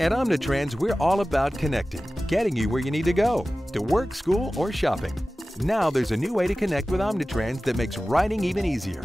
At Omnitrans, we're all about connecting, getting you where you need to go, to work, school, or shopping. Now there's a new way to connect with Omnitrans that makes riding even easier.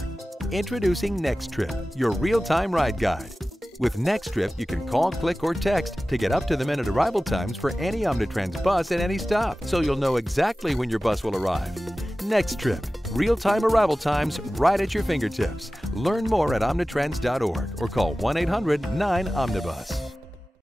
Introducing NexTrip, your real-time ride guide. With NexTrip, you can call, click, or text to get up to the minute arrival times for any Omnitrans bus at any stop, so you'll know exactly when your bus will arrive. NexTrip, real-time arrival times right at your fingertips. Learn more at omnitrans.org or call 1-800-9-OMNIBUS.